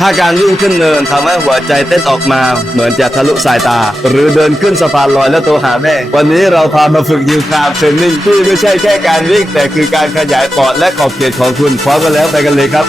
ถ้าการวิ่งขึ้นเนินทำให้หัวใจเต้นออกมา เหมือนจะทะลุสายตา หรือเดินขึ้นสะพานลอยแล้วโทรหาแม่ วันนี้เราพามาฝึกยิวครามเทรนนิ่งที่ไม่ใช่แค่การวิ่ง แต่คือการขยายปอดและขอบเขตของคุณพร้อมกันแล้วไปกันเลยครับ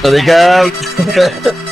สวัสดีครับ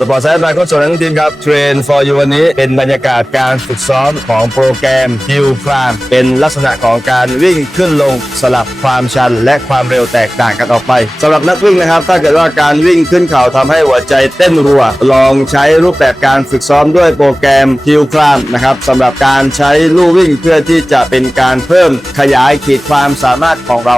สปอร์ตไซด์บายโค้ชส่วนทั้งทีมครับเทรน for you วันนี้เป็นบรรยากาศการฝึกซ้อมของโปรแกรม Hill Climb เป็นลักษณะของการวิ่งขึ้นลงสลับความชัน และความเร็วแตกต่างกันออกไปสำหรับนักวิ่งนะครับ ถ้าเกิดว่าการวิ่งขึ้นเขาทำให้หัวใจเต้นรัว ลองใช้รูปแบบการฝึกซ้อมด้วยโปรแกรม Hill Climb นะครับสำหรับการใช้ลู่วิ่งเพื่อที่จะเป็นการเพิ่มขยายขีดความสามารถของเรา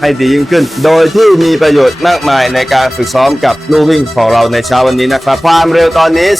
ให้ดียิ่งขึ้น โดยที่มีประโยชน์มากมายในการฝึกซ้อมกับลู่วิ่งของเราในเช้าวันนี้นะครับความเร็วตอนนี้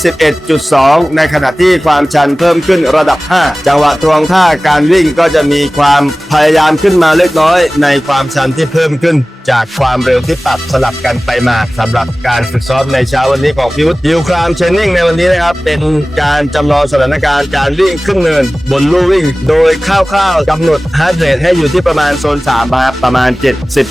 11.2 ในขณะที่ความชันเพิ่มขึ้นระดับ 5 จังหวะทวงท่าการวิ่งก็จะมีความพยายามขึ้นมาเล็กน้อยในความชันที่เพิ่มขึ้น จากความเร็วที่ปรับสลับกันไปมาสำหรับการฝึกซ้อมในเช้าวันนี้ของพิวุฒิยิวครามเชนนิ่งในวันนี้นะครับ เป็นการจำลองสถานการณ์การวิ่งขึ้นเนิน บนลู่วิ่ง โดยคร่าวๆกำหนดฮาร์ดเรทให้อยู่ที่ประมาณโซน3ครับประมาณ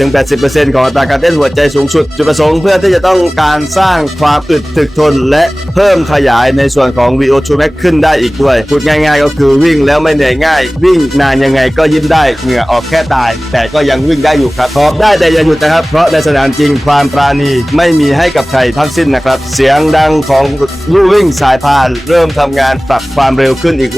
70-80%ของอัตราการเต้นหัวใจสูงสุด จุดประสงค์เพื่อที่จะต้องการสร้างความอึดถึกทน และเพิ่มขยายในส่วนของ VO2 max ขึ้นได้อีกด้วยพูดง่าย ๆ ก็คือวิ่งแล้วไม่เหนื่อยง่าย วิ่งนานยังไงก็ยิ้มได้เหงื่อออกแค่ตาย แต่ก็ยังวิ่งได้อยู่ครับหอบได้แต่อย่าหยุดนะครับ เพราะในสนามจริงความปราณีไม่มีให้กับใครทั้งสิ้นนะครับ เสียงดังของลู่วิ่งสายพาน เริ่มทำงานปรับความเร็วขึ้นอีก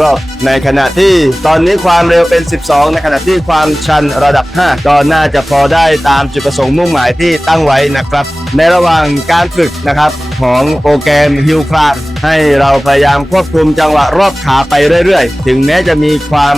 รอบ ในขณะที่ตอนนี้ความเร็วเป็น 12 ในขณะที่ความชันระดับ 5 ก็น่าจะพอได้ตามจุดประสงค์มุ่งหมายที่ตั้งไว้นะครับ ในระหว่างการฝึกนะครับของโปรแกรมฮิลคลาสให้เราพยายามควบคุมจังหวะรอบขาไปเรื่อยๆ ถึงแม้จะมีความ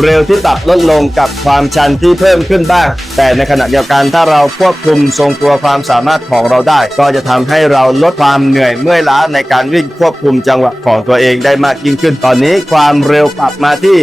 เร็วที่ปรับลดลงกับความชันที่เพิ่มขึ้นบ้าง แต่ในขณะเดียวกันถ้าเราควบคุมทรงตัวความสามารถของเราได้ ก็จะทำให้เราลดความเหนื่อยเมื่อยล้าในการวิ่งควบคุมจังหวะของตัวเองได้มากยิ่งขึ้น ตอนนี้ความเร็วปรับมาที่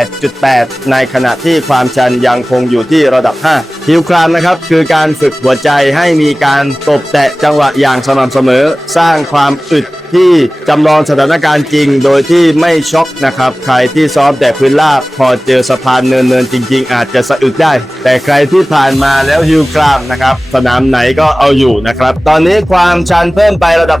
8.8 ในขณะที่ความชันยังคงอยู่ที่ระดับ 5 ฮิวคลามนะครับคือการฝึกหัวใจให้มีการตบแตะจังหวะอย่างสม่ำเสมอ สร้างความอึด ที่จำลองสถานการณ์จริง โดยที่ไม่ช็อกนะครับ ใครที่ซ้อมแต่พื้นราบพอเจอสะพานเนินๆจริง ๆ อาจจะสะอึกได้ แต่ใครที่ผ่านมาแล้วฮิวคลามนะครับ สนามไหนก็เอาอยู่นะครับ ตอนนี้ความชันเพิ่มไประดับ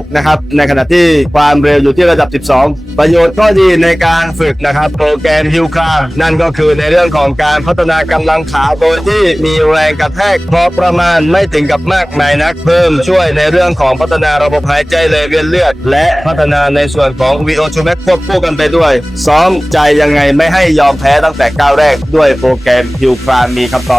6 นะครับ ในขณะที่ความเร็วอยู่ที่ระดับ 12 ประโยชน์ข้อดีในการฝึกนะครับ โปรแกรมฮิวคลามนั่นก็คือในเรื่องของการพัฒนากำลังขาโดยที่มีแรงกระแทกพอประมาณไม่ถึงกับมากมายนัก เพิ่มช่วยในเรื่องของพัฒนาระบบหายใจเลยเวียนเลือดและพัฒนาในส่วนของ VO 2 max ควบคู่กันไปด้วย ซ้อมใจยังไงไม่ให้ยอมแพ้ตั้งแต่ก้าวแรกด้วยโปรแกรมฮิวครามมีคำตอ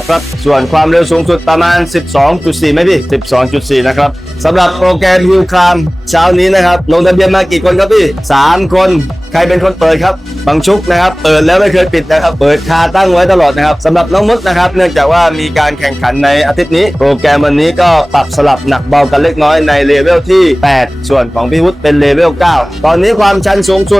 บครับ ส่วนความเร็วสูงสุดประมาณ 12.4ไหมพี่ 12.4 นะครับสำหรับโปรแกรมฮิวครามเช้านี้นะครับ ลงทะเบียนมากี่คนครับพี่ 3 คนใครเป็นคนเปิดครับบังชุกนะครับ เปิดแล้วไม่เคยปิดนะครับ เปิดคาตั้งไว้ตลอดนะครับสำหรับน้องมุดนะครับ เนื่องจากว่ามีการแข่งขันในอาทิตย์นี้ โปรแกรมวันนี้ก็ปรับสลับหนักเบากันเล็กน้อยในเลเวลที่ 8 ส่วนของพี่วุฒิเป็นเลเวล 9 ตอนนี้ความชันสูงสุ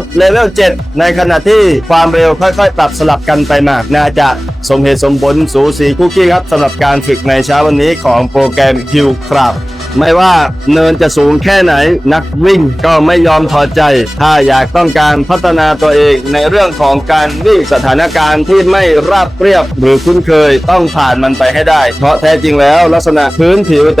ดเลเวล 7 ในขณะที่ความเร็วค่อยๆ ปรับสลับกันไปมาน่าจะสมเหตุสมผลสูสีคู่ขี้ครับสำหรับการฝึกในเช้าวันนี้ของโปรแกรมฮิวครับ ไม่ว่าเนินจะสูงแค่ไหน นักวิ่งก็ไม่ยอมถอดใจ ถ้าอยากต้องการพัฒนาตัวเองในเรื่องของการวิ่งสถานการณ์ที่ไม่ราบเรียบหรือคุ้นเคยต้องผ่านมันไปให้ได้ เพราะแท้จริงแล้ว ลักษณะพื้นผิวแ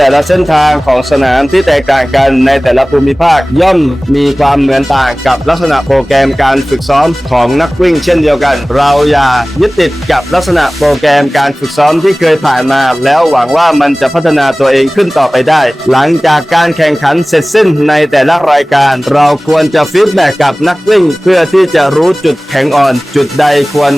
ต่ละเส้นทางของสนามที่แตกต่างกันในแต่ละภูมิภาคย่อมมีความเหมือนต่างกับลักษณะโปรแกรมการฝึกซ้อมของนักวิ่งเช่นเดียวกัน เราอย่ายึดติดกับลักษณะโปรแกรมการฝึกซ้อมที่เคยผ่านมา แล้วหวังว่ามันจะพัฒนาตัวเองขึ้นต่อไปได้หลังจากการแข่งขันเสร็จสิ้นในแต่ละรายการ เราควรจะฟีดแบ็กกับนักวิ่ง เพื่อที่จะรู้จุดแข็งอ่อน จุดใดควร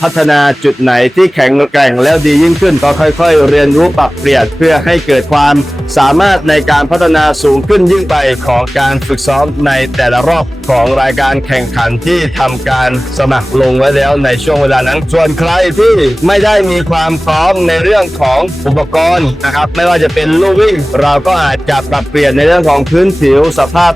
พัฒนาจุดไหนที่แข็งแกร่งแล้วดียิ่งขึ้นก็ค่อย ๆ เรียนรู้ปรับเปลี่ยนเพื่อให้เกิดความสามารถในการพัฒนาสูงขึ้นยิ่งไปของการฝึกซ้อมในแต่ละรอบของรายการแข่งขันที่ทำการสมัครลงไว้แล้วในช่วงเวลานั้น ส่วนใครที่ไม่ได้มีความพร้อมในเรื่องของอุปกรณ์นะครับ ไม่ว่าจะเป็นลู่วิ่ง เราก็อาจจะปรับเปลี่ยนในเรื่องของพื้นผิวสภาพ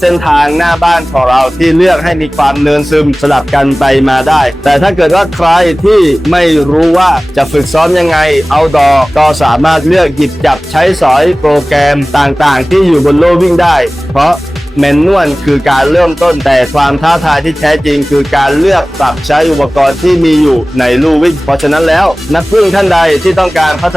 เส้นทางหน้าบ้านของเราที่เลือกให้มีความเนินซึมสลับกันไปมาได้ แต่ถ้าเกิดว่าใครที่ไม่รู้ว่าจะฝึกซ้อมยังไงเอาดอก็สามารถเลือกหยิบจับใช้สอยโปรแกรมต่างๆ ที่อยู่บนโลวิ่งได้ เพราะ แมนนวลคือการเริ่มต้นแต่ความท้าทายที่แท้จริง คือการเลือกปรับใช้อุปกรณ์ที่มีอยู่ในลู่วิ่ง เพราะฉะนั้นแล้ว นักวิ่งท่านใดที่ต้องการพัฒ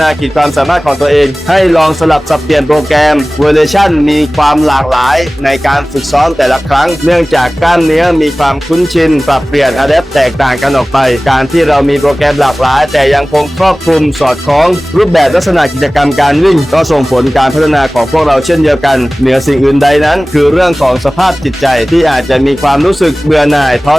นาขีดความสามารถของตัวเอง ให้ลองสลับสับเปลี่ยนโปรแกรมเวอร์ชันมีความหลากหลายในการฝึกซ้อมแต่ละครั้ง เนื่องจากกล้ามเนื้อมีความคุ้นชิน ปรับเปลี่ยนอะแดปแตกต่างกันออกไป การที่เรามีโปรแกรมหลากหลาย แต่ยังคงครอบคลุมสอดคล้อง รูปแบบลักษณะกิจกรรมการวิ่ง ก็ส่งผลการพัฒนาของพวกเราเช่นเดียวกัน เหนือสิ่งอื่นใดนั้น คือเรื่องของสภาพจิตใจ ที่อาจจะมีความรู้สึกเบื่อหน่ายท้อ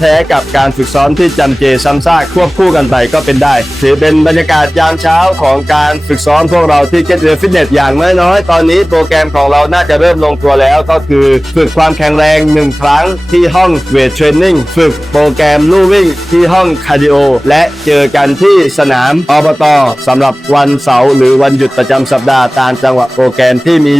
แท้กับการฝึกซ้อมที่จำเจซ้ำซากควบคู่กันไปก็เป็นได้ ถือเป็นบรรยากาศยามเช้าของการฝึกซ้อมพวกเราที่เก็ตเรือฟิตเนสอย่างน้อยๆตอนนี้โปรแกรมของเราน่าจะเริ่มลงตัวแล้วก็คือฝึกความแข็งแรงหนึ่งครั้งที่ห้องเวทเทรนนิ่งฝึกโปรแกรมลู่วิ่งที่ห้องคาร์ดิโอและเจอกันที่สนามอบตสำหรับวันเสาร์หรือวันหยุดประจำสัปดาห์ตามจังหวะโปรแกรมที่มี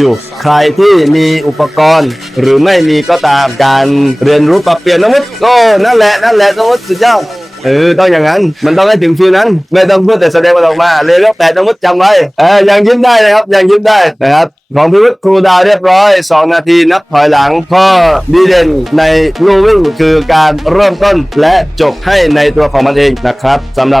อยู่ ใครที่มีอุปกรณ์หรือไม่มีก็ตามการเรียนรู้ปรับเปลี่ยนนวุฒิโอ้นั่นแหละนั่นแหละนวุฒิสุดยอดเออต้องอย่างนั้นมันต้องให้ถึงฟิลนั้น ไม่ต้องพูดแต่แสดงมันออกมาเลยเลือกแปดนวุฒิจำไว้เออยังยิ้มได้นะครับยังยิ้มได้นะครับ ของพิวุฒิครูดาวเรียบร้อย 2 นาทีนับถอยหลังข้อดีเด่นในลู่วิ่งคือการเริ่มต้นและจบให้ในตัวของมันเองนะครับสำหรั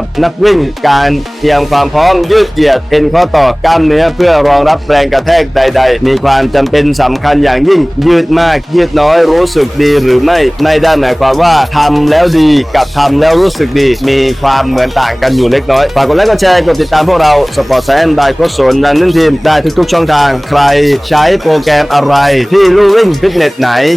บนักวิ่งการเตรียมความพร้อมยืดเหยียดเอ็นข้อต่อกล้ามเนื้อเพื่อรองรับแรงกระแทกใด ๆ มีความจำเป็นสำคัญอย่างยิ่ง ยืดมากยืดน้อยรู้สึกดีหรือไม่ไม่ได้หมายความว่าทำแล้วดีกับทำแล้วรู้สึกดี มีความเหมือนต่างกันอยู่เล็กน้อยฝากกดไลค์กดแชร์กดติดตามพวกเราสปอร์ตแซนได้โค้ชสนนันนึ่งทีมได้ทุกๆช่องทางใครใช้โปรแกรมอะไร ที่ลู่วิ่งฟิตเนสไหน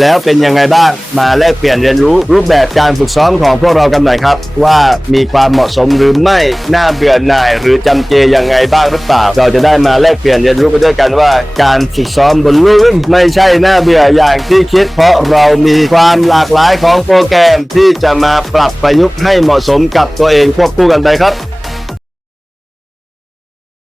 แล้วเป็นยังไงบ้างมาแลกเปลี่ยนเรียนรู้รูปแบบการฝึกซ้อมของพวกเรากันหน่อยครับ ว่ามีความเหมาะสมหรือไม่น่าเบื่อหน่าย หรือจำเจยังไงบ้างหรือเปล่า เราจะได้มาแลกเปลี่ยนเรียนรู้ไปด้วยกันว่า การฝึกซ้อมบนลู่วิ่งไม่ใช่น่าเบื่ออย่างที่คิด เพราะเรามีความหลากหลายของโปรแกรมที่จะมาปรับประยุกต์ให้เหมาะสมกับตัวเองควบคู่กันไปครับ